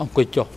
អង្គុយចុះ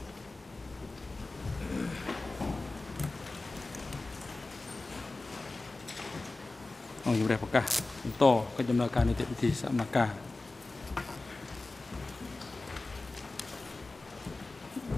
អង្គជំរះប្រកាសបន្តកិច្ចដំណើរការនីតិវិធីសមការ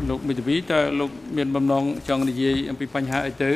លោកមិត្តវីតើលោកមានបំណងចង់និយាយអំពីបញ្ហាអីទៅ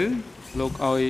លោកឲ្យ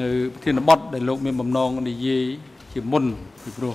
នៅប្រធានបទដែលលោកមានបំណងនិយាយជាមុនពីព្រោះ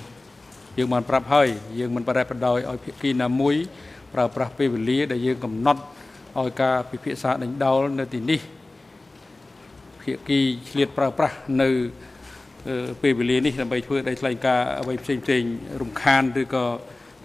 យើងបានប្រាប់ហើយយើងមិនបដិបដោយឲ្យភាគីណាមួយ ប្រើប្រាស់ពេលវេលាដែលយើងកំណត់ឲ្យការពិភាក្សាដេញដោលនៅទីនេះភាគីឆ្លៀតប្រើប្រាស់នៅពេលវេលានេះដើម្បីធ្វើដីថ្លែងការអ្វីផ្សេងផ្សេងរំខានឬក៏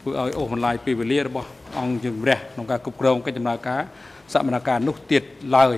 ធ្វើឲ្យអូសបន្លាយពេលវេលារបស់អង្គជំរះក្នុងការគ្រប់គ្រងកិច្ចដំណើរការសមនការនោះទៀតឡើយ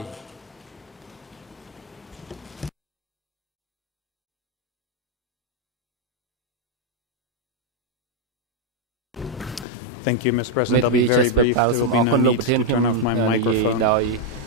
Thank you, Mr. President. I'll be very brief. There will be no need to turn off my microphone.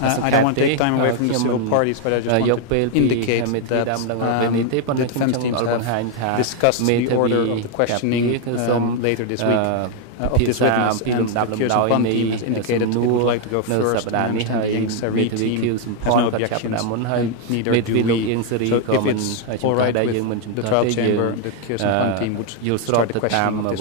Uh, I don't want to take time away from the civil parties, but I just want to indicate that um, the defense teams have discussed the order of the questioning um, later this week. Uh, of this witness and the Kirsten Pun team has indicated it would like to go first and the Yang Sari team has no objections and neither do we. So if it's all right with the trial chamber, the Kirsten Pun team would start the questioning of this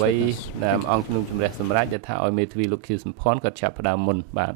witness. អង្គជំនុំជម្រះសម្រាប់ថាឲ្យមេធាវីលោកខៀវសំផនគាត់ចាប់ផ្ដើមមុនបាទ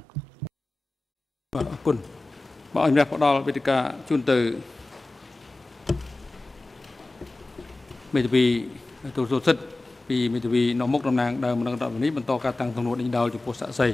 បាទអរគុណបាទអញ្ញផ្ដល់វេទិកាជូនទៅមេធាវីទូរទស្សន៍ពីមេធាវីនៅមុខតំណាងដើមនឹងរដ្ឋនេះបន្តការតាំងទំនួលដេញដោលចំពោះសាក់សី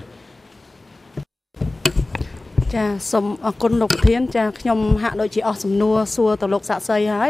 ចាសូមអរគុណលោកប្រធាន ចាខ្ញុំហាក់ដូចជាអស់សំណួរសួរទៅលោកសាក់សីហើយ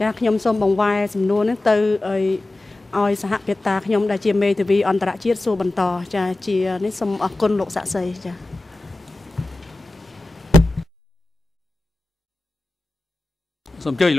ចាខ្ញុំសូមបង្វែរសំណួរនេះទៅឲ្យឲ្យសហភាតាខ្ញុំដែលជាមេធាវីអន្តរជាតិសួរបន្ត ចាជានេះសូមអរគុណលោកសាក់សីចា Som chơi.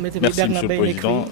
Merci, Monsieur le Président.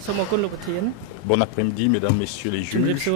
Bon après-midi, Mesdames, Messieurs les juges,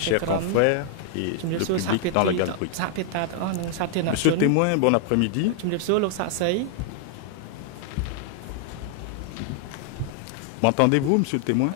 chers confrères et le public dans la galerie. Monsieur le témoin, bon après-midi. M'entendez-vous, Monsieur le témoin?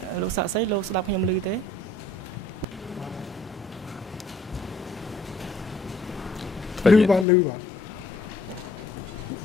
Lui va, lui va.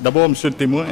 D'abord, monsieur le témoin,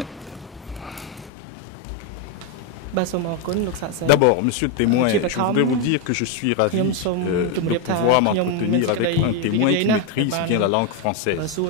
D'abord, monsieur le témoin, je voudrais vous dire que je suis ravi euh, de pouvoir m'entretenir avec un témoin qui maîtrise bien la langue française. Ce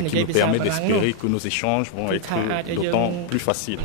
qui me permet d'espérer que nos échanges vont être d'autant plus faciles.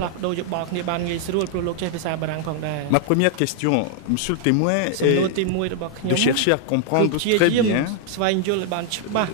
Ma première question, monsieur le témoin, est de chercher à comprendre très bien euh,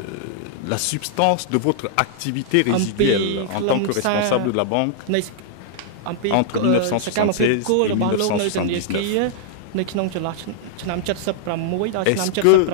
la substance de votre activité résiduelle en tant que responsable de la banque entre 1976 et 1979. Est-ce que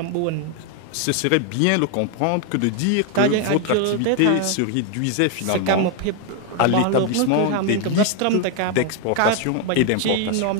ce serait bien le comprendre que de dire que votre activité se réduisait finalement à l'établissement des listes d'exportation et d'importation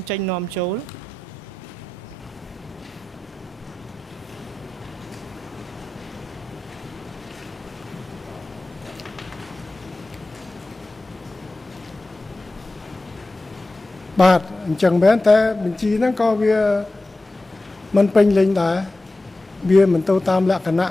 បាទអញ្ចឹងមែនតែបញ្ជីហ្នឹងក៏វាមិនពេញលេញដែរវាមិនទៅតាមលក្ខណៈ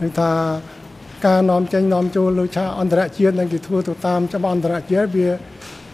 នឹងថាការនាំចេញនាំចូលលើឆាកអន្តរជាតិនឹងគេធ្វើទៅតាមច្បាប់អន្តរជាតិវា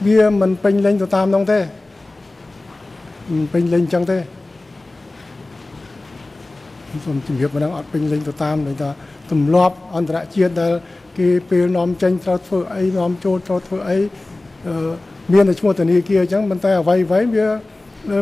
វាមិនពេញលេញទៅតាមនោះទេមិនពេញលេញអញ្ចឹងទេសូមជំរាបម្ដងអត់ពេញលេញទៅតាមដូចថាទម្លាប់អន្តរជាតិដែលគេពេលនាំចេញត្រូវធ្វើអីនាំចូលត្រូវធ្វើអីអឺ មានតែឈ្មោះធនាគារអញ្ចឹងប៉ុន្តែអ្វីអ្វីវា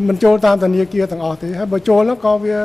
មិនចូលតាមធនាគារទាំងអស់ទេហើយបើចូលក៏វា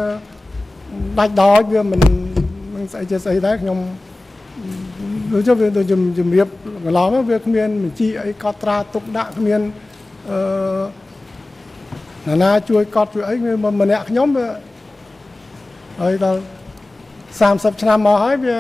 ដាច់ដោចវាមិនមិនស្អីចេះស្អីដែរខ្ញុំដូចជាដូចជំរាបកន្លងមកវាគ្មានបញ្ជីអីកត់ត្រាទុកដាក់គ្មានអឺណានាជួយកត់ជួយអីម្នាក់ខ្ញុំវាហើយដល់30ឆ្នាំមកហើយវា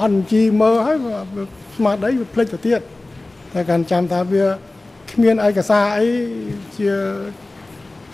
អត់បញ្ជីមើលហើយស្មារតីវាភ្លេចទៅទៀត តែកាន់ចាំថាវាគ្មានឯកសារអីជា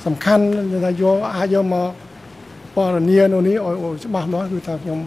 សំខាន់ថាយកអាចយកមកបរនីនោះនេះឲ្យច្បាស់លាស់គឺថាខ្ញុំ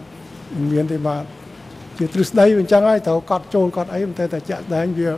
មិនមានទេបាទជជាទ្រឹស្ដីវាអញ្ចឹងហើយត្រូវកត់ចូលកត់អីតែតែចាក់ដែងវា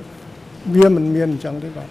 វាមិនមានអញ្ចឹងទេបាទ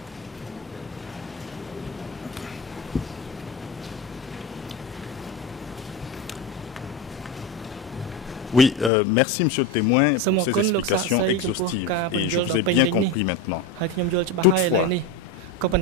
Oui, euh, merci Monsieur le témoin pour ces explications exhaustives. et je vous ai bien compris maintenant. Toutefois,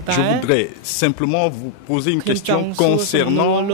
je voudrais simplement vous poser une question concernant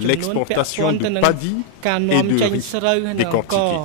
l'exportation de paddy et de riz décortiqués.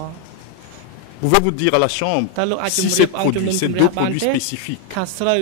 Pouvez-vous dire à la Chambre si ces produits, ces deux produits spécifiques,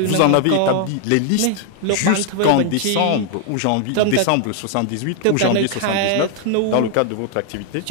vous en avez établi les listes jusqu'en décembre ou janvier, décembre 78 ou janvier 79 dans le cadre de votre activité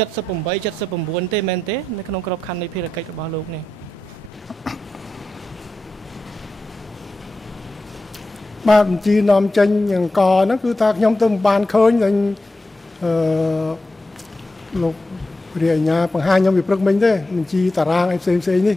បាទបញ្ជីនាំចេញអង្គហ្នឹងគឺថាខ្ញុំទៅមិនបានឃើញនឹងអឺលោករាជអាជ្ញាបង្ហាញខ្ញុំពីព្រឹកមិញទេបញ្ជីតារាងអីផ្សេងផ្សេងនេះ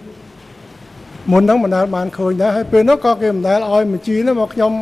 មុនហ្នឹងមិនដែលបានឃើញដែរហើយពេលនោះក៏គេមិនដែលឲ្យបញ្ជីនោះមកខ្ញុំ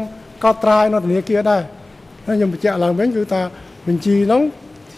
កត់ត្រាយនៅធនាគារដែរហើយខ្ញុំបញ្ជាក់ឡើងវិញគឺថាបញ្ជីហ្នឹង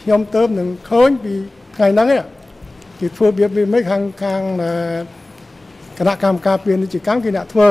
ខ្ញុំទៅនឹងឃើញពីថ្ងៃហ្នឹងគេធ្វើបៀបវាមិនខាងខាងគណៈកម្មការពាណិជ្ជកម្មគេអ្នកធ្វើ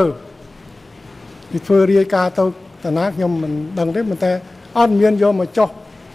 គេធ្វើរាយការណ៍ទៅតាណាខ្ញុំមិនដឹងទេប៉ុន្តែអត់មានយកមកចោះ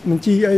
បញ្ជីអី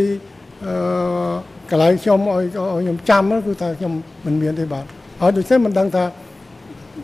អឺ កន្លែងខ្ញុំឲ្យខ្ញុំចាំគឺថាខ្ញុំមិនមានទេបាទហើយដូច្នេះមិនដឹងថា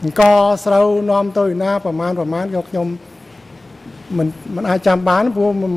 អង្គស្រូវនាំទៅណាប្រមាណប្រមាណក៏ខ្ញុំមិនមិនអាចចាំបានព្រោះមិន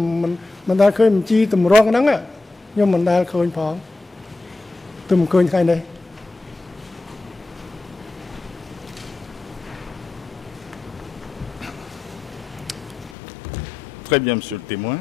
មិនដែលឃើញបញ្ជីតម្រងហ្នឹងខ្ញុំមិនដែលឃើញផងទើបមិនឃើញថ្ងៃនេះ Très bien, monsieur le témoin.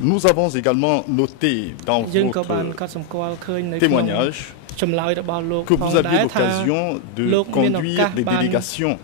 Nous avons également noté dans votre témoignage que vous aviez l'occasion de conduire des délégations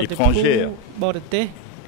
étrangères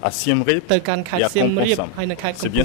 à Siem Reap et à C'est bien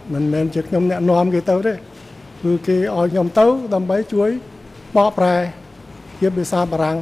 មែនតែមិនមែនជាក្នុងឋានៈជាអ្នកដឹកនាំទៅទេគ្រាន់ជាអ្នកច្រើនទៅបកប្រែទេបាទមិនមែនជាខ្ញុំអ្នកនាំគេទៅទេគឺគេឲ្យខ្ញុំទៅដើម្បីជួយបកប្រែជាភាសាបារាំង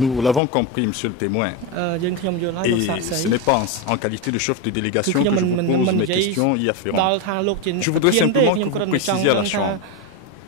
Nous l'avons compris, monsieur le témoin. Et ce n'est pas en, en, qualité de chef de délégation que je vous pose mes questions y afférentes. Je voudrais simplement que vous précisiez à la Chambre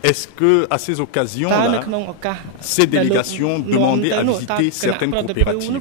est-ce que à ces occasions-là, ces délégations demandaient à visiter certaines coopératives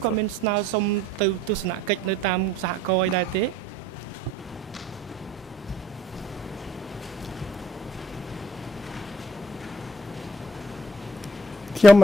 ខ្ញុំ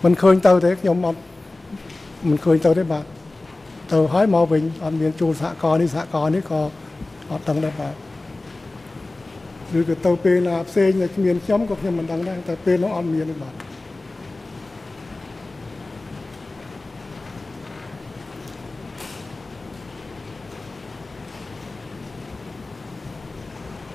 មិនដឹងថាគេស្នើមិនស្នើទេប៉ុន្តែក្នុងពេលនោះខ្ញុំមិនចាំបានថាក្រៅពីទៅមើលដូចថាកំពង់សោមឬសៀមរាបអញ្ចឹងគេនាំទៅមើលសហករណ៍ណាទៀតទេគឺថាមិនឃើញទៅទេខ្ញុំអត់មិនឃើញទៅទេបាទទៅហើយមកវិញអត់មានចូលសហករណ៍នេះសហករណ៍នេះក៏អត់ដឹងដែរបាទឬក៏ទៅពេលណាផ្សេងដែលគ្មានខ្ញុំក៏ខ្ញុំមិនដឹងដែរតែពេលនោះអត់មានទេបាទ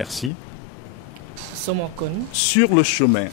Merci. Sur le chemin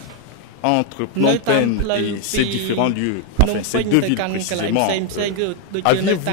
entre Phnom Penh et ces différents lieux, enfin ces deux villes précisément, euh, aviez-vous,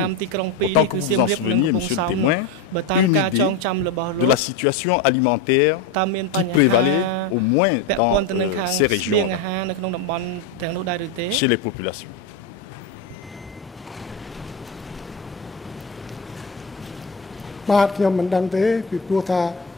autant que vous vous en souveniez, monsieur le témoin, une idée de la situation alimentaire qui prévalait au moins dans euh, ces régions chez les populations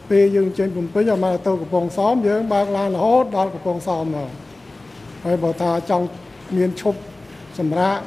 ពេលយើងចេញពំពេញឲ្យមកទៅកំពង់សោមយើងបើកឡានរហូតដល់កំពង់សោមមកហើយបើថាចង់មានឈប់សម្រាប់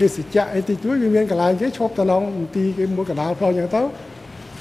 ទេសចៈអីទីជួយវាមានកន្លែងគេឈប់ទៅក្នុងមន្ទីរគេមួយកណ្ដាលផ្លូវអញ្ចឹងទៅ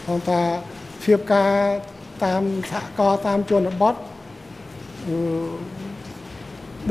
ផងថាធៀបការតាមសហករណ៍តាមជនបទអឺ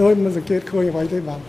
ដោយមិនសង្កេតឃើញអ្វីទេបាទ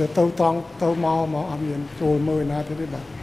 ទៅទៅត្រង់ទៅមកមកអត់មានចូលមើលណាទេទេបាទ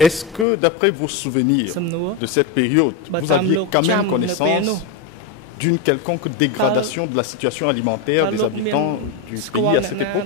Est-ce que, d'après vos souvenirs de cette période, vous aviez quand même connaissance d'une quelconque dégradation de la situation alimentaire des habitants du pays à cette époque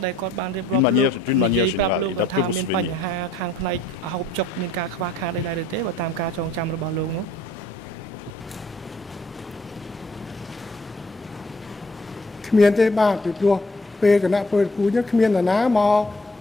d'une manière, générale d'après vos souvenirs?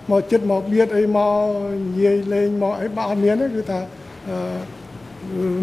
មាននរណាមកមកចិត្តមកបៀតអីមកនិយាយលេងមកអីបើអត់មានទេគឺថា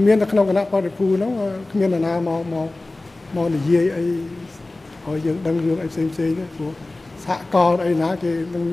មានតែក្នុងគណៈពលគ្រូហ្នឹងគ្មាននរណាមកមកមកនិយាយអីឲ្យយើងដឹងរឿងអីផ្សេងផ្សេងទេព្រោះសហកលអីណាគេនឹង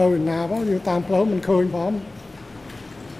នៅណាផងយើងតាមផ្លូវមិនឃើញផង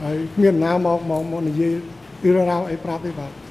ហើយគ្មានណាមកមកមកនិយាយរឿងរ៉ាវអីប្រាប់ទេបាទ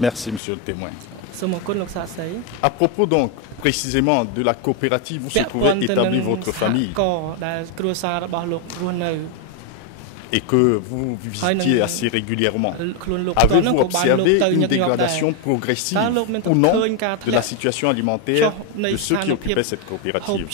Merci, monsieur le témoin. À propos donc précisément de la coopérative où se trouvait établie votre famille. et que vous visitiez assez régulièrement, avez-vous observé une dégradation progressive ou non de la situation alimentaire de ceux qui occupaient cette coopérative?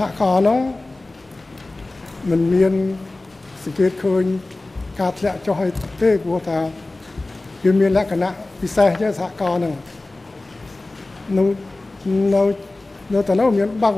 សហករណ៍នោះมันមានសង្កេតឃើញការធ្លាក់ចុះឲ្យទេព្រោះថាវាមានលក្ខណៈពិសេសជាសហករណ៍ហ្នឹងនៅនៅនៅតែនោះមានបឹង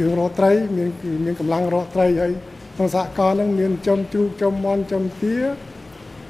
យើងរកត្រីមានមានកម្លាំងរកត្រីហើយក្នុងសហករណ៍ហ្នឹងមានចំជ្រូកចំមន់ចំទា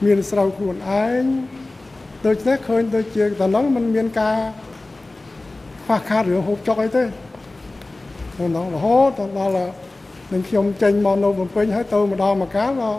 មានស្រូវខ្លួនឯងដូច្នេះឃើញដូចជាតំណងมันមានការខ្វះខាតរឿងហូបចុកអីទេ ដល់រហូតដល់នឹងខ្ញុំចេញមកនៅបំពេញហើយទៅម្ដងមកកាលក៏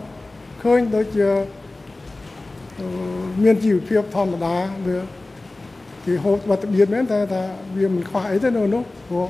ឃើញដូចជាមានជីវភាពធម្មតាវាគេហូបវត្តមានមែនតែថាវាមិនខ្វះអីទេនៅនោះព្រោះ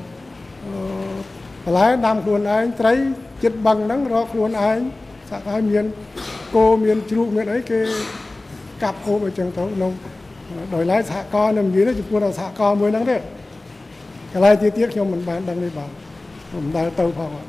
បន្លែដាំខ្លួនឯងត្រីចិត្តបឹងហ្នឹងរកខ្លួនឯងសាក់ហើយមានគោមានជ្រូកមានអីគេកាប់ហូបអីចឹងទៅក្នុងដោយឡែកសហគមន៍នឹងនិយាយនេះចំពោះសហគមន៍មួយហ្នឹងទេ កន្លែងទៀតទៀតខ្ញុំមិនបានដឹងទេបាទមិនដែលទៅផងបាទ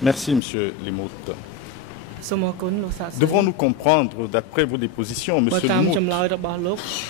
Merci, Monsieur Limout. Devons-nous comprendre, d'après vos dépositions, Monsieur Limout,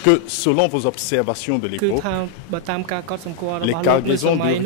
que selon vos observations de l'époque, les cargaisons de riz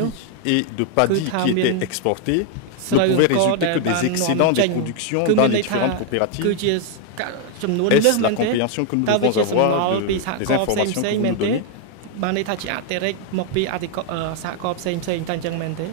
et de paddy qui étaient exportées ne pouvaient résulter que des excédents de production dans les différentes coopératives Est-ce la compréhension que nous devons avoir de, des informations que vous nous donnez បានន័យថាជាអតិរិកមកពីអតិសហគមន៍ផ្សេងផ្សេងតែអញ្ចឹងមែនទេ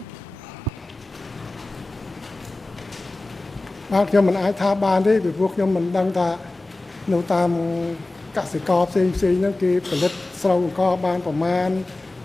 បាទខ្ញុំមិនអាចថាបានទេពីព្រោះខ្ញុំមិនដឹងថានៅតាមកសិករផ្សេងផ្សេងហ្នឹងគេផលិតស្រូវអង្គបានប្រមាណ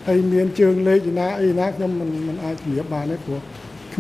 ហើយមានជើងលេខណាអីណាខ្ញុំមិនមិនអាចជំរាបបានទេព្រោះ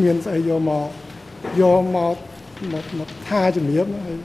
គ្មានស្អីយកមកយកមកមកមកថាជំរាបហើយ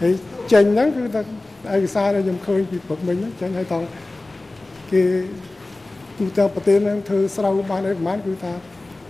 ហើយចេញហ្នឹងគឺថាឯកសារដែលខ្ញុំឃើញពីព្រឹកមិញហ្នឹងចេញឲ្យតង់គេទូទៅប្រទេសហ្នឹងធ្វើស្រូវបានអីប្រហែលគឺថា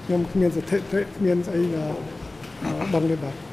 ខ្ញុំគ្មានស្ថិតិគ្មានស្អីដឹងទេបាទ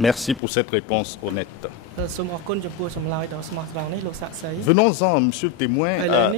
Merci pour cette réponse honnête. Venons-en, monsieur le témoin,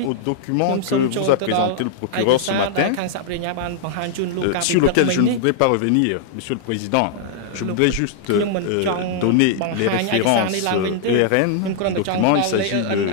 au document que vous a présenté le procureur ce matin, euh, sur lequel je ne voudrais pas revenir, monsieur le président. Je voudrais juste euh, donner les références ERN du document. Il s'agit de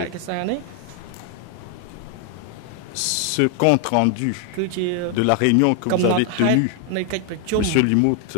ce compte rendu de la réunion que vous avez tenue, M. Limout,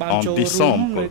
en décembre.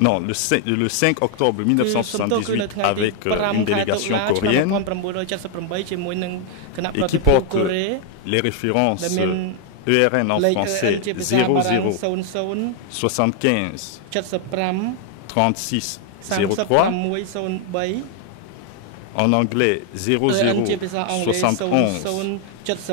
Non, le 5, le 5 octobre 1978 avec une délégation coréenne et qui porte les références ERN en français 00 75 36 03 en anglais 00 71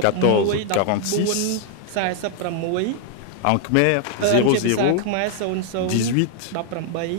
14 46 en khmer 00 18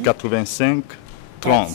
85 30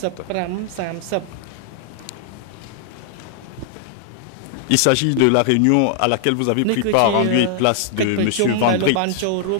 Il s'agit de la réunion à laquelle vous avez pris part en lieu et place de M. Van Britt.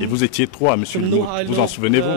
Et vous étiez trois, M. Lemout. Vous en souvenez-vous?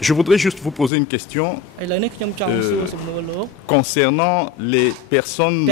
Je voudrais juste vous poser une question euh, concernant les personnes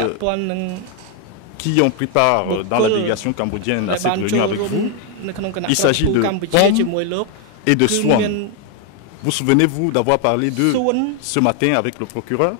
qui ont pris part dans la délégation cambodgienne à cette réunion avec vous. Il s'agit de pommes et de soins. Vous souvenez-vous d'avoir parlé de ce matin avec le procureur?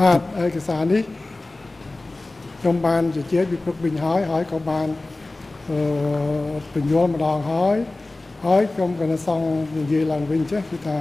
បាទឯកសារនេះខ្ញុំបានជជែកវិព្រឹកវិញហើយហើយក៏បានអឺបញ្យល់ម្ដងហើយហើយខ្ញុំក៏នៅសងនិយាយឡើងវិញចេះគឺថា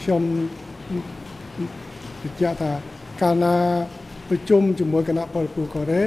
ខ្ញុំបញ្ជាក់ថាកាលណាប្រជុំជាមួយគណៈពលពូកូរ៉េ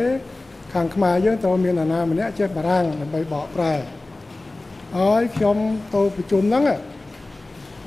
ខាងខ្មែរយើងត្រូវមានអាណាម្នាក់ចេះបារាំងដើម្បីបកប្រែហើយខ្ញុំទៅប្រជុំហ្នឹង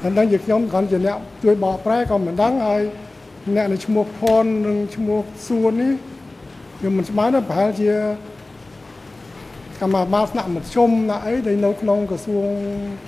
មិនដឹងជាខ្ញុំគ្រាន់ជាអ្នកជួយបកប្រែក៏មិនដឹងហើយ អ្នកនៅឈ្មោះផននិងឈ្មោះសួននេះខ្ញុំមិនច្បាស់ទេប្រហែលជាកម្មាភិបាលថ្នាក់មធ្យមណាអីដែលនៅក្នុងក្រសួង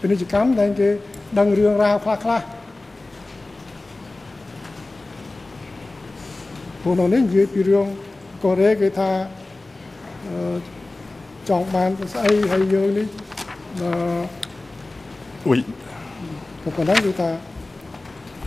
ពាណិជ្ជកម្មដែលគេដឹងរឿងរ៉ាវខ្លះខ្លះពួកនោះនេះនិយាយពីរឿងកូរ៉េគេថាចង់បានស្អីហើយយើងនេះអឺអ៊ុយក៏ប៉ុណ្ណឹងគឺថា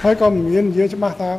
ហើយក៏មិនមាននិយាយច្បាស់ថា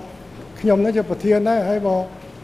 ខ្ញុំនេះជាប្រធានដែរហើយបើ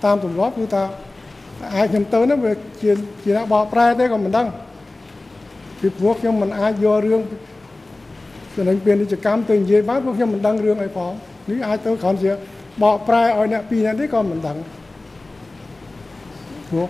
តាមទម្លាប់គឺថាអាចខ្ញុំទៅនោះវាជាជាអ្នកបកប្រែទេក៏មិនដឹងពីព្រោះខ្ញុំមិនអាចយករឿងចំណេញពាណិជ្ជកម្មទៅនិយាយបានព្រោះខ្ញុំមិនដឹងរឿងអីផងនេះអាចទៅគ្រាន់ជាបកប្រែឲ្យអ្នកពីរនាក់នេះក៏មិនដឹងព្រោះ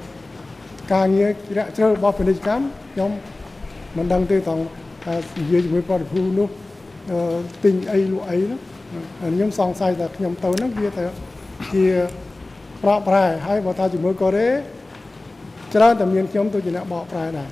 ការងារជ្រាក់ជ្រៅរបស់ពាណិជ្ជកម្មខ្ញុំមិនដឹងទេតោះថានិយាយជាមួយបរិភូនោះទិញអីលក់អីនោះ ខ្ញុំសង្ស័យថាខ្ញុំទៅហ្នឹងវាទៅជាប្រកប្រែហើយបើថាជាមួយកូរ៉េច្រើនតែមានខ្ញុំទៅជាអ្នកបកប្រែដែរ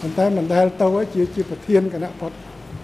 ប៉ុន្តែមិនដែលទៅជាជាប្រធានគណៈបត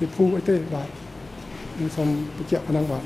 វិភូអីទេបាទខ្ញុំសូមបញ្ជាក់ប៉ុណ្ណឹងបាទ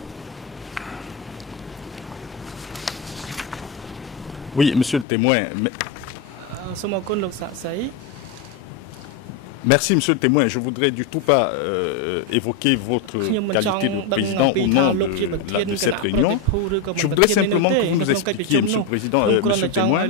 Oui, monsieur le témoin. សូមអរគុណលោកសាក់សី Merci, Monsieur le témoin. Je ne voudrais du tout pas euh, évoquer votre qualité de président au nom de, de, cette réunion. Je voudrais simplement que vous nous expliquiez, Monsieur le Président, euh, Monsieur le témoin,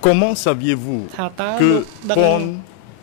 comment saviez-vous que PON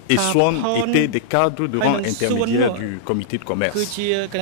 et SWAN étaient des cadres de rang intermédiaire du comité de commerce?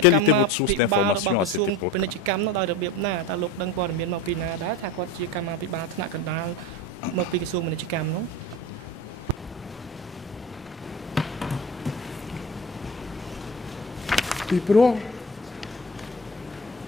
Quelle était votre source d'information à cette époque? ពីព្រោះ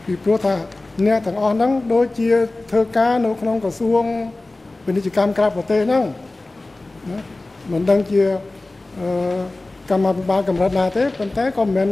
ពីព្រោះថាអ្នកទាំងអស់ហ្នឹងដូចជាធ្វើការនៅក្នុងក្រសួងពាណិជ្ជកម្មក្រៅប្រទេសហ្នឹងណាមិនដឹងជាអឺកម្មាភិបាលកម្រិតណាទេប៉ុន្តែក៏មិនមែន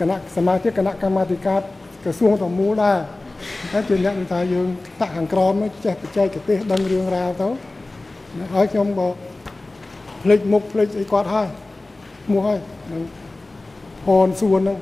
គណៈសមាជិកគណៈកម្មាធិការក្រសួងទាំងមូលដែរតែជាអ្នកថាយើងតាក់ខាងក្រោមចេះបច្ចេកទេសដឹងរឿងរ៉ាវទៅហើយខ្ញុំក៏ភ្លេចមុខភ្លេចអីគាត់ហើយឈ្មោះហើយ នឹងហនសួនហ្នឹង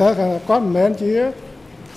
តែគាត់មិនមែនជា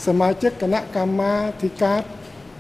សមាជិកគណៈកម្មាធិការ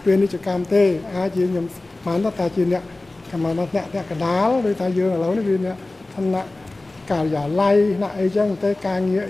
ពាណិជ្ជកម្មទេ អាចជាខ្ញុំបានថាជាអ្នកកម្មាអ្នកអ្នកកដាលឬថាយើងឥឡូវនេះវាអ្នកឋានៈការិយាល័យណាអីចឹងតែការងារ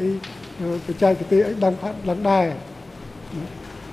បច្ចេកទេសអីដឹងដឹងដែរ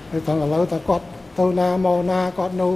ហើយតោះឥឡូវថាគាត់ទៅណាមកណាគាត់នៅ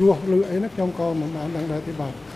រស់ឬអីហ្នឹងខ្ញុំក៏មិនបានដឹងដែរទេបាទ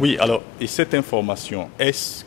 Oui, alors, et cette information, est-ce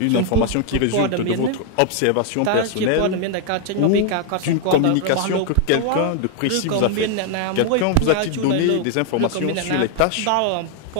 une information qui résulte de votre observation personnelle ou d'une communication que quelqu'un de précis vous a fait? Quelqu'un vous a-t-il donné des informations sur les tâches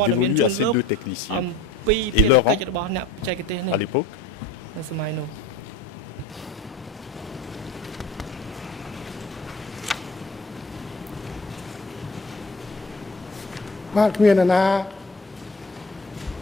dévolues à ces deux techniciens? Et leur rang à l'époque?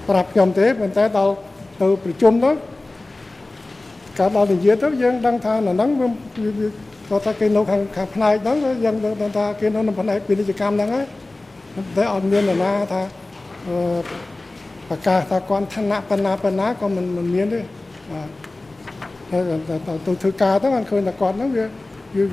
ប្រាប់ខ្ញុំទេប៉ុន្តែដល់ទៅប្រជុំទៅកាលដល់និយាយទៅយើងដឹងថានៅហ្នឹងវាគាត់ថាគេនៅខាងខាងផ្នែកហ្នឹងយើងដឹងថាគេនៅក្នុងផ្នែកពាណិជ្ជកម្មហ្នឹងហើយតែអត់មាននរណាថាអឺប្រកាសថាគាត់ឋានៈបណ្ណាបណ្ណាក៏មិនមិនមានទេបាទតែទៅធ្វើការទៅបានឃើញថាគាត់ហ្នឹងវា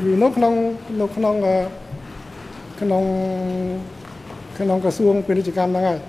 វានៅក្នុងនៅក្នុងក្នុងក្នុងក្រសួងពាណិជ្ជកម្មហ្នឹងហើយ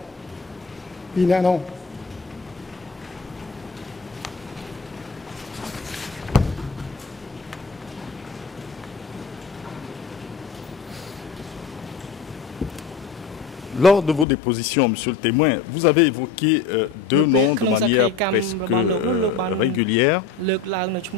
Lors de vos dépositions, Monsieur le témoin, vous avez évoqué euh, deux noms de manière presque euh, régulière.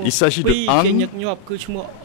Il s'agit de Han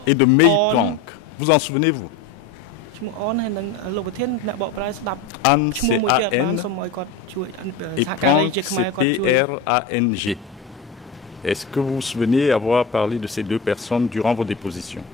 et de May Planck. Vous en souvenez-vous? Anne, c'est A-N et Planck, c'est P-R-A-N-G. Est-ce que vous vous souvenez avoir parlé de ces deux personnes durant vos dépositions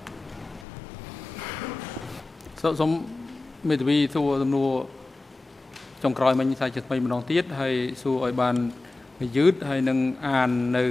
ចុងក្រោយមិញសាជាថ្មីម្ដងទៀតហើយសួរឲ្យបានយឺតហើយនឹងអាននៅ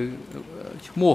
ឈ្មោះ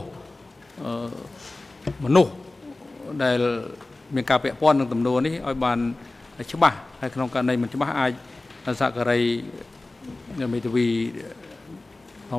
មនុស្សដែល មានការពាក់ព័ន្ធនឹងទំនួលនេះឲ្យបានច្បាស់ហើយក្នុងករណីមិនច្បាស់អាចសហការីមេធាវី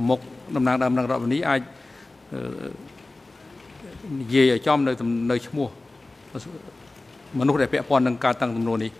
មុខតំណាងដើមនឹងរដ្ឋវិនីអាចនិយាយឲ្យចំនៅនៅឈ្មោះមនុស្សដែលពាក់ព័ន្ធនឹងការតាំងទំនួលនេះ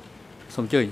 សូមអញ្ជើញ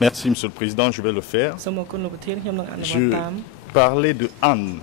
Merci, Monsieur le Président. Je vais le faire. Je parlais de Anne,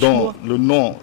dont le nom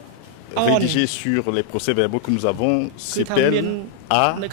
rédigé sur les procès-verbaux que nous avons s'appelle A-N.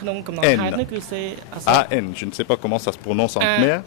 A-N. Je ne sais pas comment ça se prononce en khmer,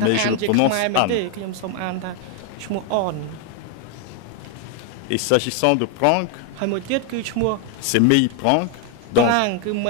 mais je le prononce Anne. Et s'agissant de Prank, c'est Mei Prank, donc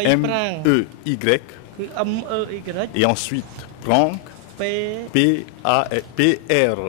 M-E-Y. Et ensuite, Planck, P-R-A-N-G.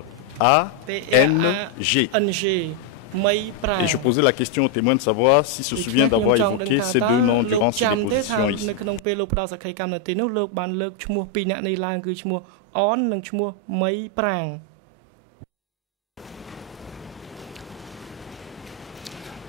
Et je posais la question au témoin de savoir s'il se souvient d'avoir évoqué ces deux noms durant ses dépositions ici.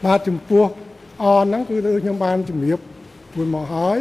បាទចំពោះអនហ្នឹងគឺខ្ញុំបានជំរាបមួយមកហើយ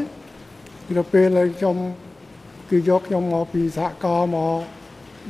ពីដល់ពេលខ្ញុំគឺយកខ្ញុំមកពីសហករណ៍មក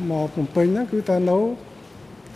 មកភ្នំពេញហ្នឹងគឺតែនៅ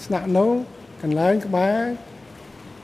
ស្នាក់នៅកន្លែងក្បែរ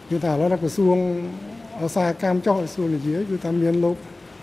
គឺថាឥឡូវក្រសួងឧស្សាហកម្មចុះក្រសួងនយោបាយគឺថាមានលោក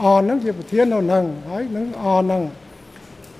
អនហ្នឹងជាប្រធាននៅហ្នឹងហើយនឹងអនហ្នឹង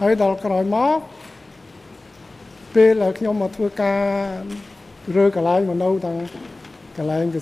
ហើយដល់ក្រោយមកពេលខ្ញុំមកធ្វើការរើកន្លែងមកនៅទាំងកន្លែងក្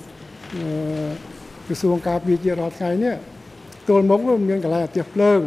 រសួងការពារជាតិរាល់ថ្ងៃនេះ ទល់មុខមានកន្លែងអាទិះភ្លើង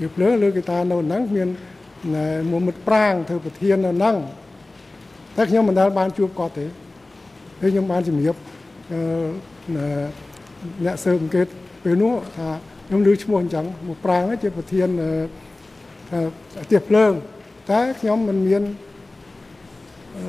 វាភ្លើងលើគេថានៅហ្នឹងមានមួយមិត្តប្រាងធ្វើប្រធាននៅហ្នឹងតែខ្ញុំមិនដែលបានជួបគាត់ទេហើយខ្ញុំបានជំរាបអឺអ្នកស៊ើបអង្កេតពេលនោះថាខ្ញុំឮឈ្មោះអញ្ចឹងមកប្រាងជាប្រធានថាអាទិះភ្លើងតែខ្ញុំមិនមានអឺ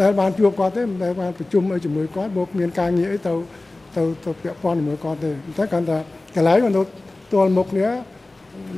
ដែលបានជួបគាត់ទេមិនដែលបានប្រជុំឲ្យជាមួយគាត់បើមានការងារអីទៅ ទៅទៅពាក់ព័ន្ធជាមួយគាត់ទេតែគាត់ថាកន្លែងមនុស្សទល់មុខនេះ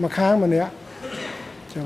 មកខាងម្នាក់ចឹង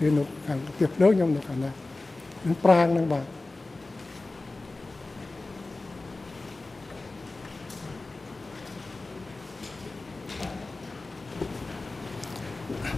វានៅខាងទៀបលើខ្ញុំនៅខាងណានឹងប្រាងនឹងបាទ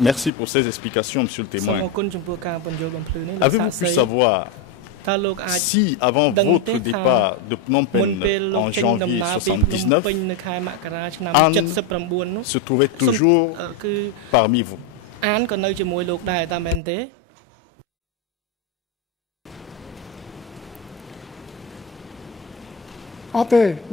Merci pour ces explications, Monsieur le témoin. Avez-vous pu savoir si avant votre départ de Phnom Penh en janvier 79, Anne se trouvait toujours parmi vous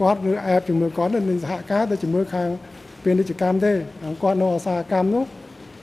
អានក៏នៅជាមួយលោកដែរតាមមែនទេអត់ទេបាទមិនដែលនៅជាមួយខ្ញុំទេបាទពេលខ្ញុំមកពីសហករណ៍នៅជាមួយគាត់មួយផ្លែនោះដល់បែកគ្នាទៅគាត់ខ្ញុំខ្ញុំអត់ដែលនៅជាមួយគាត់មិនមែនធ្វើការនៅក្រោមគាត់ឬអែបជាមួយគាត់នៅសហការទៅជាមួយខាងពាណិជ្ជកម្មទេគាត់នៅឧស្សាហកម្មនោះ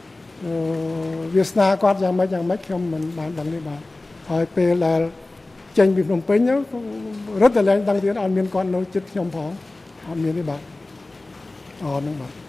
អឺវាសនាគាត់យ៉ាងម៉េចយ៉ាងម៉េចខ្ញុំមិនបានដឹងទេបាទហើយពេលដែលចេញពីភ្នំពេញរត់តែឡើងដឹងទៀតអត់មានគាត់នៅចិត្តខ្ញុំផងអត់មានទេបាទអត់ហ្នឹងបាទ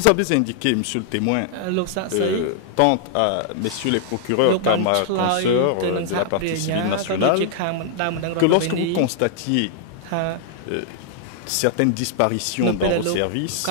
Vous avez indiqué, monsieur le témoin, euh, tant à messieurs les procureurs qu'à ma consoeur euh, de la partie civile nationale, que lorsque vous constatiez euh, certaines disparitions dans vos services,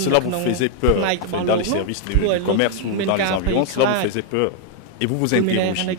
cela vous faisait peur, enfin, dans les services du commerce ou dans les environs, cela vous faisait peur. Et vous vous interrogez.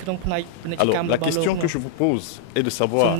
Alors, la question que je vous pose est de savoir,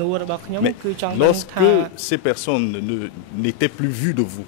mais lorsque ces personnes n'étaient plus vues de vous,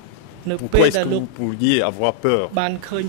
pourquoi est-ce que vous pourriez avoir peur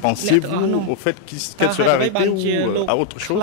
Pensez-vous au fait qu'elle sera arrêtée ou à autre chose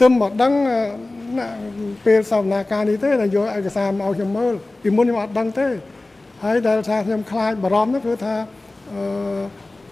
ទេលោកប្រធានខ្ញុំសូមបញ្ជាក់វិញថាខ្ញុំមិនមែននៅក្នុងក្រសួងពាណិជ្ជកម្មទេនៅគណៈកម្មាធិការពាណិជ្ជកម្មទេហើយត្រង់ថាបាត់ខ្លួនប្រមាណអ្នក20 30អ្នកនោះគឺថាខ្ញុំមិនដែលបានដឹងមុនទេទើបមកដឹងពេលសវនាការនេះទេដែលយកឯកសារមកឲ្យខ្ញុំមើលពីមុនខ្ញុំអត់ដឹងទេហើយដែលថាខ្ញុំខ្លាចបារម្ភនោះគឺថា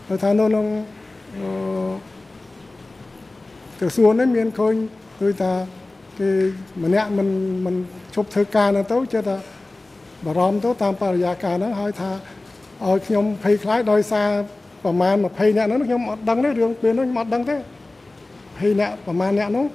អឺថានៅក្នុងអឺក្រសួងនេះមានឃើញគឺថាគេម្នាក់មិនមិនឈប់ធ្វើការនៅទៅចិត្តថាបារម្ភទៅតាមបរិយាកាសហ្នឹងហើយថាឲ្យខ្ញុំភ័យខ្លាចដោយសារប្រមាណ20នាក់ហ្នឹងខ្ញុំអត់ដឹងទេរឿងពេលនោះខ្ញុំអត់ដឹងទេ20នាក់ប្រមាណនាក់នោះ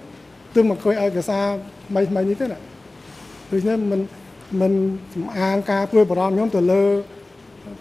ទើបមកឃើញឯកសារថ្មីថ្មីនេះទេណាដូច្នេះមិនមិនសំអាងការព្រួយបារម្ភខ្ញុំទៅលើ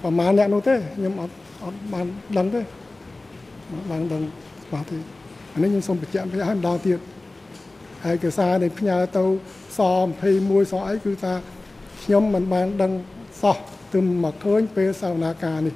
ប្រមាណអ្នកនោះទេខ្ញុំអត់អត់បានដឹងទេបានដឹងច្បាស់ទេអានេះខ្ញុំសូមបញ្ជាក់ឲ្យម្ដងទៀតឯកសារនៃផ្ញើទៅស21សអីគឺថាខ្ញុំមិនបានដឹងសោះទើបមកឃើញពេលសវនាការនេះ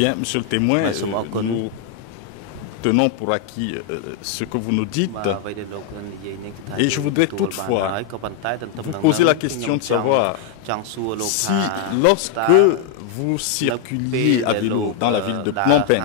Bien, monsieur le témoin, euh, nous tenons pour acquis euh, ce que vous nous dites. Et je voudrais toutefois vous poser la question de savoir si lorsque vous circuliez à vélo dans la ville de Phnom Penh,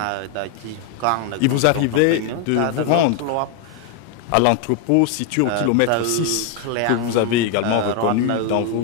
il vous arrivait de vous rendre à l'entrepôt situé au kilomètre 6 que vous avez également reconnu dans vos,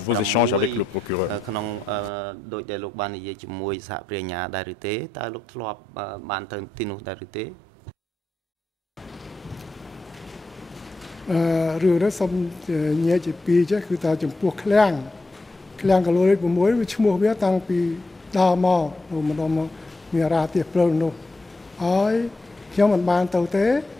vos échanges avec le procureur.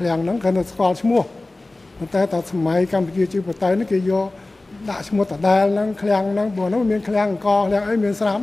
ក្នុងដោយដែលលោកបាននិយាយជាមួយសហប្រញ្ញាដែរឬទេតើលោកធ្លាប់បានទៅទីនោះដែរឬទេអឺរឿងនេះសូមញែកជាពីរចេះគឺថាចំពោះឃ្លាំងឃ្លាំងគីឡូ6វាឈ្មោះវាតាំងពីដើមមកម្ដងមកមានរាទៀសព្រើនោះហើយខ្ញុំមិនបានទៅទេឃ្លាំងហ្នឹងគាត់ទៅស្គាល់ឈ្មោះប៉ុន្តែតសម័យកម្ពុជាជាបតៃនេះគេយកដាក់ឈ្មោះតដែលហ្នឹងឃ្លាំងហ្នឹងព្រោះហ្នឹងមានឃ្លាំងអង្គឃ្លាំងអីមានស្រាំ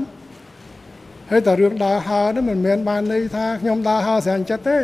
ហើយតែរឿងដើរហើរហ្នឹងមិនមែនបានន័យថាខ្ញុំដើរហើរស្រាញ់ចិត្តទេ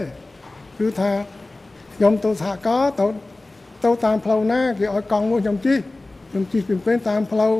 គឺថាខ្ញុំទៅសហករណ៍ទៅទៅតាមផ្លូវណាគេឲ្យកង់មួយខ្ញុំជិះខ្ញុំជិះពីពេលតាមផ្លូវ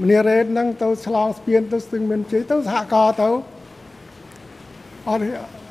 មនីរ៉េតហ្នឹងទៅឆ្លងស្ពានទៅស្ទឹងមានជ័យទៅសហករណ៍ទៅអត់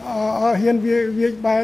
អត់ហ៊ានវាវាបែរ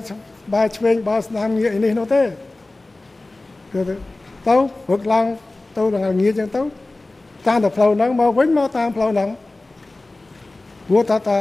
បែរឆ្វេងបោស្ដាំងារអីនេះនោះទេគឺទៅព្រឹកឡើងទៅដល់ងារចឹងទៅតាមតែផ្លូវហ្នឹងមកវិញមកតាមផ្លូវហ្នឹងព្រោះតាតា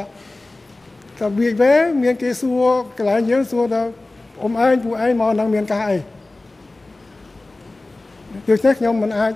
តាវាវេមានគេសួរកន្លែងយើងសួរដល់អ៊ំឯងពួកឯងមកហ្នឹងមានការអីដូច្នេះខ្ញុំមិនអាច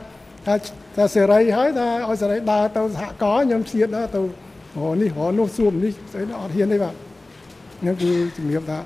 ថាថាសេរីហើយថាឲ្យសេរីដើរទៅសហគមន៍ខ្ញុំឆ្លៀតដើរទៅអូនេះរនោះសួរនេះស្អីអត់ហ៊ានទេបាទហ្នឹងគឺជំរាបថា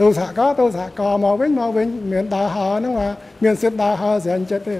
ទៅសហការទៅសហការមកវិញមកវិញមានដើរហើហ្នឹងថាមានសិទ្ធដើរហើស្រាញ់ចិត្តទេ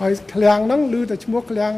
ហើយឃ្លាំងហ្នឹងឮតែឈ្មោះឃ្លាំង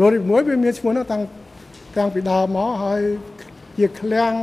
លរីមួយវាមានឈ្មោះហ្នឹងតាំងតាំងពីដើមមកហើយជាឃ្លាំង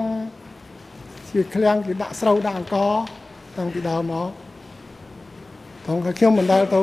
ជាឃ្លាំងគេដាក់ស្រូវដាក់អង្ករតាំងពីដើមមកថងខ្ញុំមិនដែលទៅ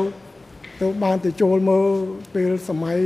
ទៅបានទៅចូលមើលពេលសម័យ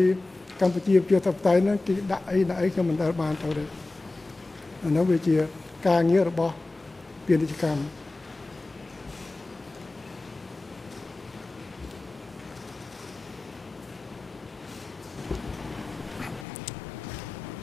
កម្ពុជាជាធិបតេយ្យហ្នឹងគេដាក់អីដាក់អីខ្ញុំមិនដែលបានទៅទេអានោះវាជាការងាររបស់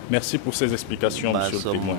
Merci pour ces explications, Monsieur le témoin.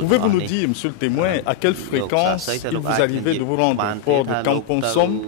Pouvez-vous nous dire, Monsieur le témoin, à quelle fréquence vous arrivez de vous rendre au port de Kamponsom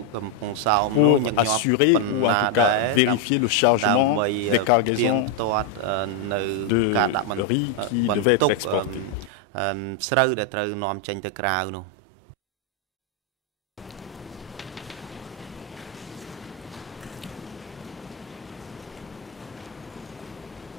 pour assurer ou en tout cas vérifier le chargement des cargaisons de riz qui devaient être exportées ស្រូវដែលត្រូវនាំចេញទៅក្រៅនោះ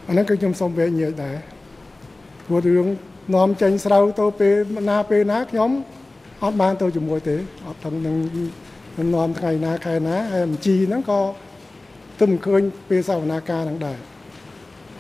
អាហ្នឹងគឺខ្ញុំសូមវិញ្ញាដែរព្រោះរឿងនាំចេញស្រូវទៅពេលណាពេលណាខ្ញុំអត់បានទៅជាមួយទេអត់ទាំងនឹងនាំថ្ងៃណាខែណាហើយអំជីហ្នឹងក៏ទៅមិនឃើញពេលសវនាការហ្នឹងដែរ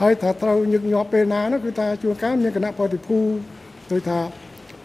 ហើយថាត្រូវញឹកញាប់ពេលណានោះគឺថាជួនកាលមានគណៈបតិភូ ដូចថា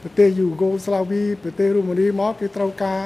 ប្រទេសយូហ្គោស្លាវីប្រទេសរូម៉ានីមកគេត្រូវការ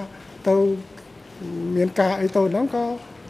ទៅមានការអីទៅហ្នឹងក៏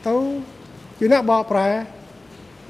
ទៅជាអ្នកបកប្រែ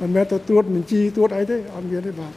មិនមែនទៅត្រួតបញ្ជីត្រួតអីទេអត់មានទេបាទ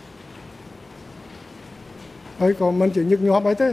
ហើយក៏មិនជាញឹកញាប់អីទេ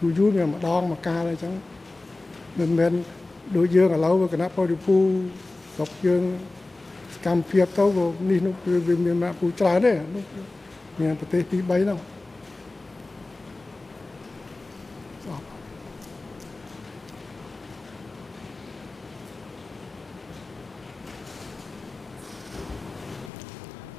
យូរយូរមានម្ដងមួយកាលអីចឹងមិនមែនដូចយើងឥឡូវគណៈបរិភូស្រុកយើងសកម្មភាពទៅក៏នេះនោះគឺវាមានមកពូច្រើនទេមានប្រទេសទី3ហ្នឹង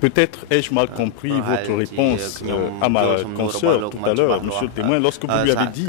Peut-être ai-je mal compris votre réponse euh, à ma consoeur tout à l'heure, monsieur le témoin, lorsque vous lui avez dit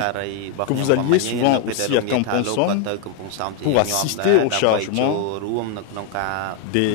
que vous alliez souvent aussi à Kamponsom pour assister au chargement des,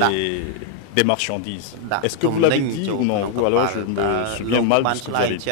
des marchandises. Est-ce que vous l'avez dit ou non Ou alors je me souviens mal de ce que vous avez dit.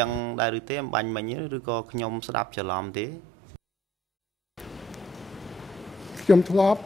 ខ្ញុំធ្លាប់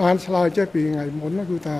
បានឆ្លើយចេះពីថ្ងៃមុនគឺថា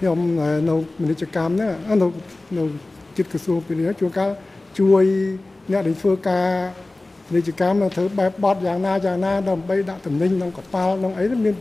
ខ្ញុំនៅមនិច្ចកម្មហ្នឹងនៅនៅចិត្តក្រសួងពាណិជ្ជជួនកាលជួយអ្នកដែលធ្វើការពាណិជ្ជកម្មធ្វើបែបបត់យ៉ាងណាយ៉ាងណាដើម្បីដាក់តំណែងក្នុងកប៉ាល់ក្នុងអីមាន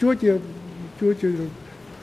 ជួយជាជួយជា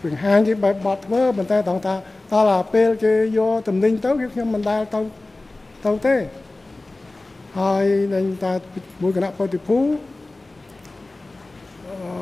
បង្ហាញគេបែបបត់ធ្វើប៉ុន្តែតោះថាតើឡាពេលគេយកតំណែងទៅគឺខ្ញុំមិនដែលទៅទៅទេហើយនឹងតាមួយគណៈបតិភូ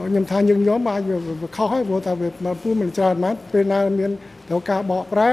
ខ្ញុំថាយើងញោមអាចវាខុសហើយព្រោះថាវាពូមិនច្រើនម៉ាត់ពេលណាមានត្រូវការបកប្រែ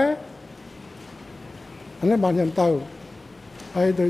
អានេះបានខ្ញុំទៅហើយទៅ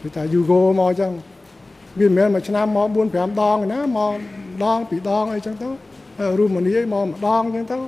ទៅថាយូហ្គោមកអញ្ចឹងវាមិនមែនមួយឆ្នាំមក4 5ដងណាមកដងពីរដងអីចឹងទៅរូម៉ានីមកម្ដងអញ្ចឹងទៅ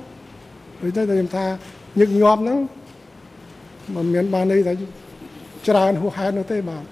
ដូចទៅខ្ញុំថាញឹកញាប់ហ្នឹងមិនមានបានន័យថាច្រើនហួសហេតុនោះទេបាទ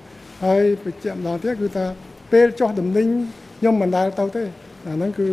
ហើយបញ្ជាក់ម្ដងទៀតគឺថាពេលចោះដំណេញ ខ្ញុំមិនដែលទៅទេអាហ្នឹងគឺ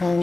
ខាង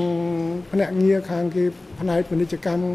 ភ្នាក់ងារខាងគេផ្នែកពាណិជ្ជកម្ម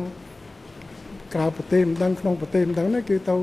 ក្រៅប្រទេសមិនដឹងក្នុងប្រទេសមិនដឹងទេគឺទៅ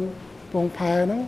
ពងផែហ្នឹង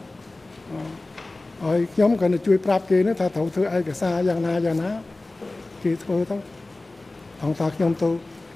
ហើយខ្ញុំក៏ជួយប្រាប់គេនោះថាត្រូវធ្វើឯកសារយ៉ាងណាយ៉ាងណាគេធ្វើទៅអង្គថាខ្ញុំទៅ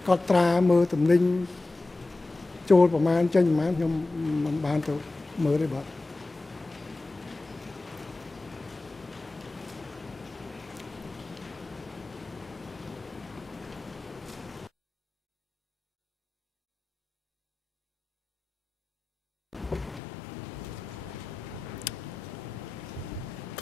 កត់ត្រាមើលតំណែងចូលប្រមាណចេញប្រមាណខ្ញុំមិនបានទៅមើលទេបាទ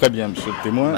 Très bien, monsieur le témoin.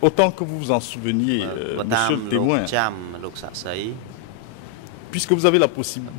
Autant que vous vous en souveniez, euh, monsieur le témoin, puisque vous, avez la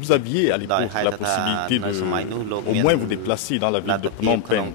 vous aviez à l'époque la possibilité de au moins vous déplacer dans la ville de Phnom Penh,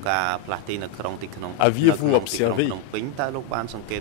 aviez-vous observé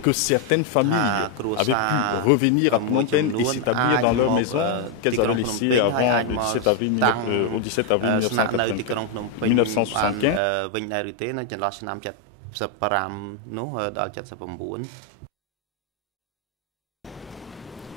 que certaines familles avaient pu revenir à Phnom Penh et s'établir dans leur maison qu'elles avaient laissées avant le 17 avril, euh, au 17 avril 1975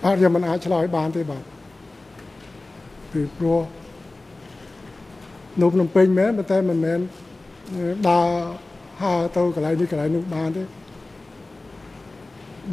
អត់ខ្ញុំមិនអាចឆ្លើយបានទេបាទ ពីព្រោះនៅភ្នំពេញមែនតែមិនមែនដើរហើរទៅកន្លែងនេះកន្លែងនោះបានទេ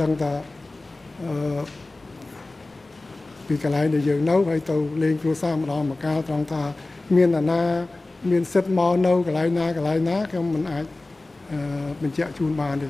ដឹងថាអឺពីកន្លែងដែលយើងនៅហើយទៅលេងគ្រួសារម្ដងម្កាលត្រង់ថាមានអាណាមានសិទ្ធមកនៅកន្លែងណាកន្លែងណាខ្ញុំមិនអាចបញ្ជាក់ជូនបានទេ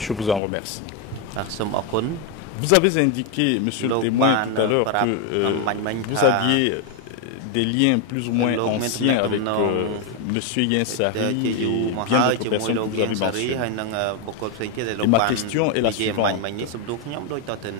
Je vous en remercie. Vous avez indiqué, monsieur le témoin, tout à l'heure que euh, vous aviez euh, des liens plus ou moins anciens avec euh, M. Yensari et bien d'autres personnes que vous avez mentionnées. Et ma question est la suivante.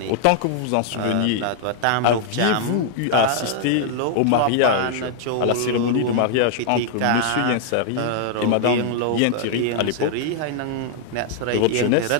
Autant que vous vous en souveniez, aviez-vous eu à assister au mariage, à la cérémonie de mariage entre M. Yensari et Mme Yentiri à l'époque de votre jeunesse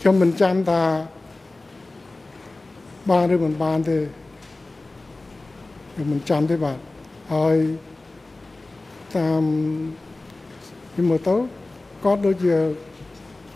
ខ្ញុំមិនចាំថាបានឬមិនបានទេខ្ញុំមិនចាំទេបាទហើយតាមពីមើលទៅគាត់ដូចជា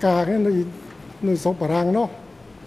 ការនេះនៅនៅស្រុកបារាំងនោះ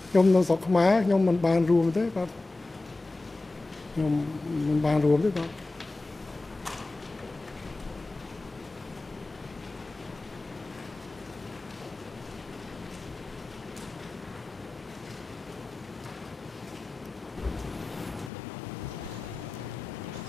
ខ្ញុំនៅស្រុកខ្មែរខ្ញុំមិនបានរួមទេបាទខ្ញុំមិនបានរួមទេបាទ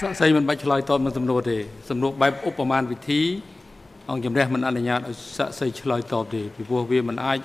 សាក់សីមិនបាច់ឆ្លើយតបនឹងសំណួរទេសំណួរបែបឧបមាវិធី អង្គជំរះមិនអនុញ្ញាតឲ្យសាក់សីឆ្លើយតបទេពីព្រោះវាមិនអាច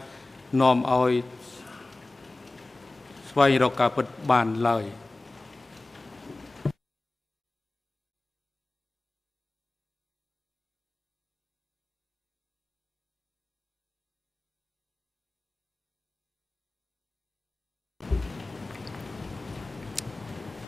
នាំឲ្យស្វែងរកការពិតបានឡើយ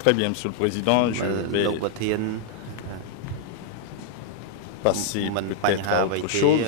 Très bien, Monsieur le Président. Je vais passer peut-être à autre chose.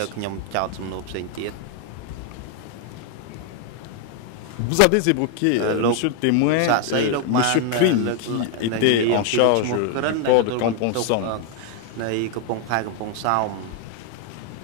Vous avez évoqué, euh, Monsieur le témoin, euh, Monsieur Krim, qui était en charge du port de Kampong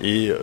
Et euh,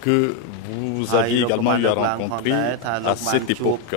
que vous aviez également eu à rencontrer à cette époque.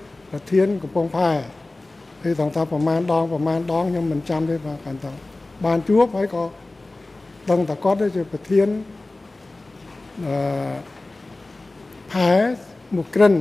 បញ្ជាក់ថាខ្ញុំទៅស្គាល់គាត់នៅកន្លែងនោះដោយសារទៅជាមួយគណៈបរិភូសេដ្ឋកិច្ចវិជ្ជាកម្មបរទេសនោះហើយក៏មានឱកាសជួបគាត់ទៅហើយបានដឹងថាគាត់នឹងជាប្រធានកំពង់ផែហើយតង់ថាប្រមាណដងប្រមាណដងខ្ញុំមិនចាំទេបាទកាន់តបានជួបហើយក៏ដឹងតែគាត់ជាប្រធានអឺផែមកក្រិន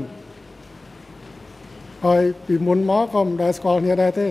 ហើយពីមុនមកក៏មិនដែលស្គាល់គ្នាដែរទេ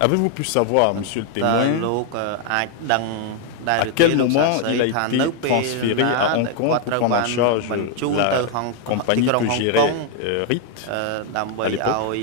Avez-vous pu savoir, monsieur le témoin, à quel moment il a été transféré à Hong Kong pour prendre en charge la compagnie que gérait euh, RIT à l'époque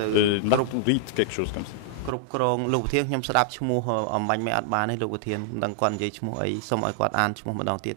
euh, RIT, quelque chose comme ça គ្រប់គ្រងលោកប្រធានខ្ញុំស្ដាប់ឈ្មោះអំបញ្ញមិនអត់បានទេលោកប្រធានមិនដឹងគាត់និយាយឈ្មោះអីសូមឲ្យគាត់អានឈ្មោះម្ដងទៀត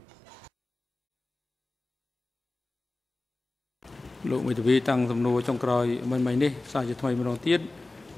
លោកមេធាវីតាំងសំណួរចុងក្រោយមិញមិញនេះសារជាថ្មីម្ដងទៀត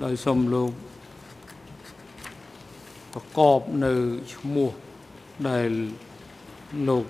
ដោយសូមលោកប្រកបនៅឈ្មោះដែលលោក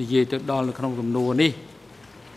និយាយទៅដល់នៅក្នុងសំណួរនេះ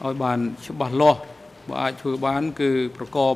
ឲ្យបានច្បាស់លាស់បើអាចធ្វើបាន គឺប្រកប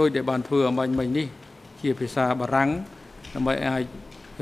ដោយដែលបានធ្វើអំបញ្ញមិញនេះ ជាភាសាបារាំងដើម្បីអាច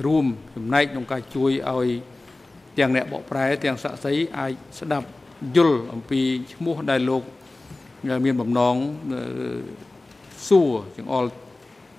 រួមចំណែកក្នុងការជួយឲ្យទាំងអ្នកបកប្រែទាំងសាក់សីអាចស្ដាប់យល់អំពីឈ្មោះដែលលោកមានបំណង សួរចង្អុល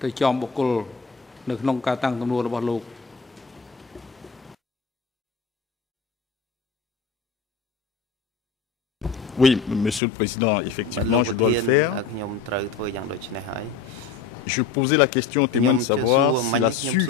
ទៅចំបុគ្គលនៅក្នុងការតាំងសំណួររបស់លោក Oui, Monsieur le Président, effectivement, je dois le faire. Je posais la question au témoin de savoir s'il a su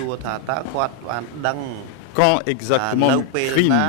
quand exactement le crime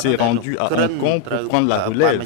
s'est rendu à Hong Kong pour prendre la relève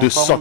de SOC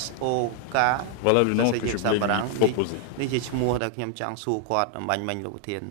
S-O-K Voilà le nom que je voulais lui proposer. នេះជាឈ្មោះដែលខ្ញុំចង់សួរគាត់អំបញ្ញមិញលោកប្រធាន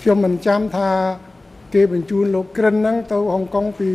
ខ្ញុំមិនចាំថាគេបញ្ជូនលោកក្រិនហ្នឹងទៅហុងកុងពី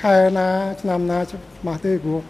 ខែណាឆ្នាំណាច្បាស់ទេព្រោះ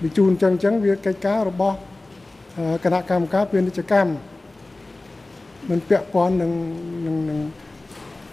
បញ្ជូនចឹងចឹងវាកិច្ចការរបស់គណៈកម្មការពាណិជ្ជកម្មមិនពាក់ព័ន្ធនឹងនឹងនឹង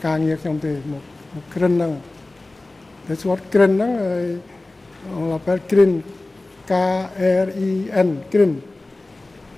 ការងារខ្ញុំទេមកមកក្រិនហ្នឹង តែស្វត់ក្រិនហ្នឹងអឺពេលក្រិន K R E N ក្រិន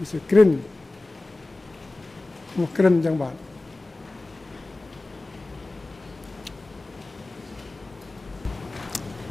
is ក្រិនមកក្រិនចឹងបាទ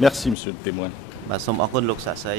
Merci monsieur le témoin បាទសូមអរគុណលោកសាក់សី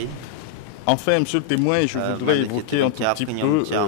Enfin, monsieur le témoin, je voudrais évoquer un tout petit peu euh,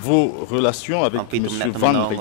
vos relations avec M. Van Riet.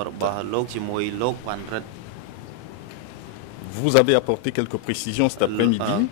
vous avez apporté quelques précisions cet après-midi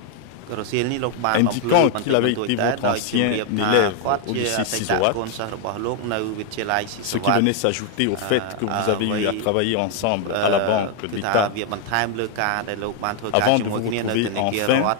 indiquant qu'il avait été votre ancien élève au lycée Sisoat, ce qui venait s'ajouter au fait que vous avez eu à travailler ensemble à la Banque d'État avant de vous retrouver enfin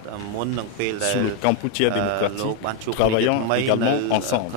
sous le Campuchia démocratique, travaillant également ensemble.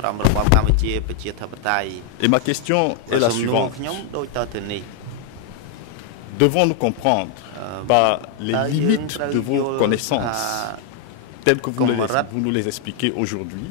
Et ma question est la suivante. Devons-nous comprendre par les limites de vos connaissances telles que vous, les, vous nous les expliquez aujourd'hui,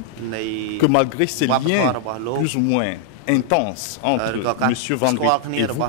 que malgré ces liens plus ou moins intenses entre M. Van et vous,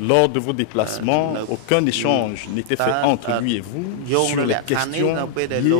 lors de vos déplacements, aucun échange n'était fait entre lui et vous sur les questions liées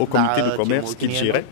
au comité de commerce qu'il gérait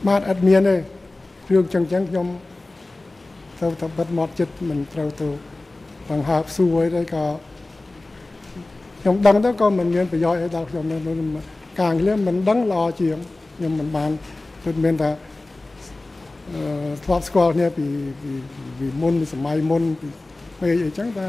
បគ្នានោះតើលោកអត់មាននិយាយផ្ដោះប្ដូរអីគ្នាទេតាក់ទងទៅនឹងគណៈកម្មាគណៈកម្មការពាណិជ្ជកម្មនោះបាទអត់មានទេរឿងចឹងចឹងខ្ញុំត្រូវតែបិទមាត់ចិត្តមិនត្រូវទៅបង្ហើបសួរអីក៏ខ្ញុំដឹងទៅក៏មិនមានប្រយោជន៍អីដល់ខ្ញុំការងារមិនដឹងល្អជាងខ្ញុំមិនបានគឺមានតែអឺធ្លាប់ស្គាល់គ្នាពីពីមុនពីសម័យមុនពីពេលអីចឹងតែ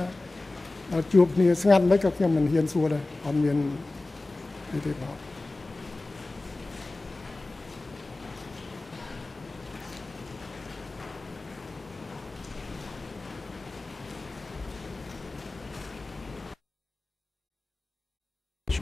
ជួបគ្នាស្ងាត់មិនក៏ខ្ញុំមិនហ៊ានសួរដែរអត់មានអីទេបាទ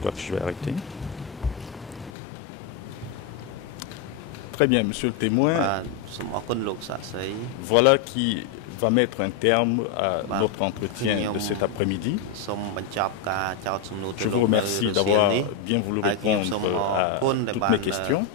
crois que je vais arrêter. Très bien, monsieur le témoin. Voilà qui va mettre un terme à notre entretien de cet après-midi. Je vous remercie d'avoir bien voulu répondre à toutes mes questions.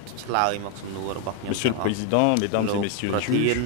Monsieur le Président, Mesdames et Messieurs les juges,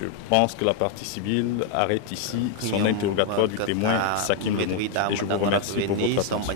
je pense que la partie civile arrête ici son interrogatoire du témoin Sakim Lemou et je vous remercie pour votre attention.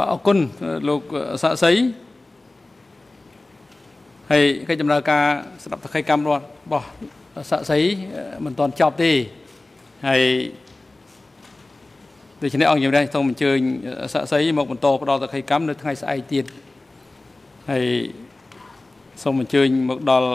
បាទអរគុណលោកសាក់សីហើយកិច្ចដំណើរការស្ដាប់សក្ខីកម្មរបស់សាក់សីមិនទាន់ចប់ទេហើយដូច្នេះអង្គជំរះសូមអញ្ជើញសាក់សីមកបន្តផ្ដល់សក្ខីកម្មនៅថ្ងៃស្អែកទៀតហើយសូមអញ្ជើញមកដល់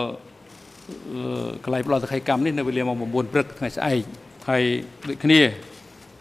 កន្លែងផ្ដល់សក្ខីកម្មនេះនៅវេលាម៉ោង9ព្រឹកថ្ងៃស្អែកហើយដូចគ្នា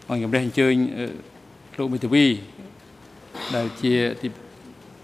អង្គជំរះអញ្ជើញលោកមេធាវី ដែលជាទី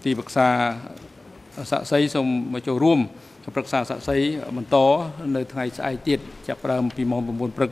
ទីប្រឹក្សាសាក់សីសូមមកចូលរួមប្រឹក្សាសាក់សីបន្តនៅថ្ងៃស្អែកទៀតចាប់ផ្ដើមពីម៉ោង9ព្រឹក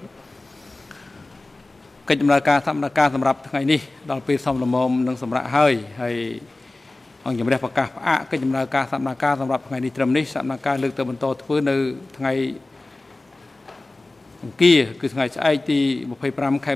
កិច្ចដំណើរការសម្ដែងការសម្រាប់ថ្ងៃនេះដល់ពេលសំលមមនឹងសម្រាប់ហើយហើយអង្គជំរះប្រកាសផ្អាកកិច្ចដំណើរការសម្ដែងការសម្រាប់ថ្ងៃនេះត្រឹមនេះសម្ដែងការលើកទៅបន្តធ្វើនៅថ្ងៃអង្គារគឺថ្ងៃស្អែកទី25ខែ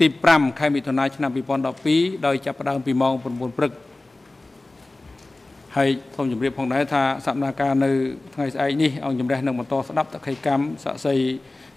ទី5ខែមិថុនាឆ្នាំ2012ដោយចាប់ផ្ដើមពីម៉ោង9ព្រឹកហើយសូមជម្រាបផងដែរថាសកម្មភាពនៅថ្ងៃស្អែកនេះអង្គជំរះនឹងបន្តស្ដាប់តក្កកម្មស័ក្តិសិទ្ធិ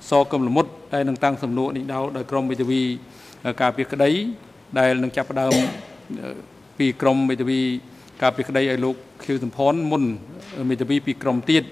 សកឹមលមុតដែលនឹងតាំងសំណួរនេះដោដោយក្រមមេធាវីការពារក្តី ដែលនឹងចាប់ផ្ដើមពីក្រមមេធាវីការពារក្តីឲ្យលោកខៀវសំផនមុនមេធាវីពីក្រមទៀត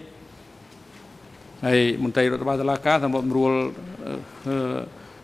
ហើយមន្ត្រីរដ្ឋបាលតុលាការសម្រាប់រួល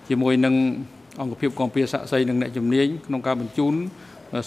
ជាមួយនឹង អង្គភាពគំពីស័ក្តិសិទ្ធិនិងអ្នកជំនាញក្នុងការបញ្ជូន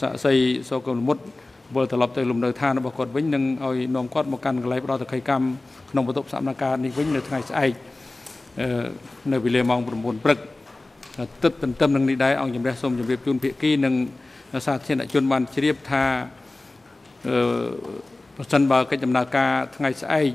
ស័ក្តិសិទ្ធិសកឹមលមុតវិលត្រឡប់ទៅលំនៅឋានរបស់គាត់វិញនឹងឲ្យនាំគាត់មកកាន់កន្លែងផ្ដល់តក្កកម្មក្នុងបន្ទប់សកម្មភាពនេះវិញនៅថ្ងៃស្អែកនៅវេលាម៉ោង9ព្រឹកទឹកទន្ទឹមនឹងនេះដែរអង្គជំរះសូមជម្រាបជូនភាគីនិងសាធារណជនបានជ្រាបថាអឺប្រសិនបើកិច្ចដំណើរការថ្ងៃស្អែក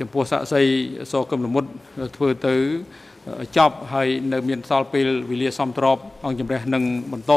ចំពោះសាក់សីសកឹមលមុតធ្វើទៅ ចប់ហើយនៅមានសល់ពេលវេលាសំទ្របអង្គជំរះនឹងបន្ត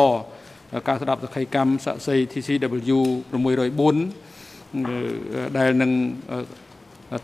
ការស្ដាប់សក្ខីកម្មសាក់សី TCW 604ដែលនឹង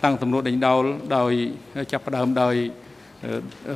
តាំងសំណួរដេញដោលដោយចាប់ផ្ដើមដោយ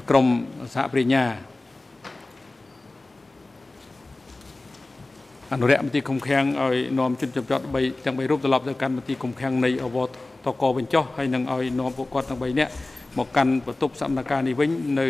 ក្រមសហប្រញ្ញាអនុរិយមន្ត្រីគុំខាំងឲ្យនាំជនចំពាត់3ទាំង3រូបត្រឡប់ទៅកាន់មន្ត្រីគុំខាំងនៃអវតតកវិញចុះហើយនឹងឲ្យនាំពួកគាត់ទាំង3នាក់ មកកាន់បន្ទប់សមនការនេះវិញនៅ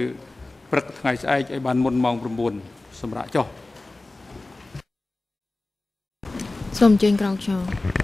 ព្រឹកថ្ងៃស្អែកឲ្យបានមុនម៉ោង9សម្រាប់ចុះសូមអញ្ជើញក្រោកឈរ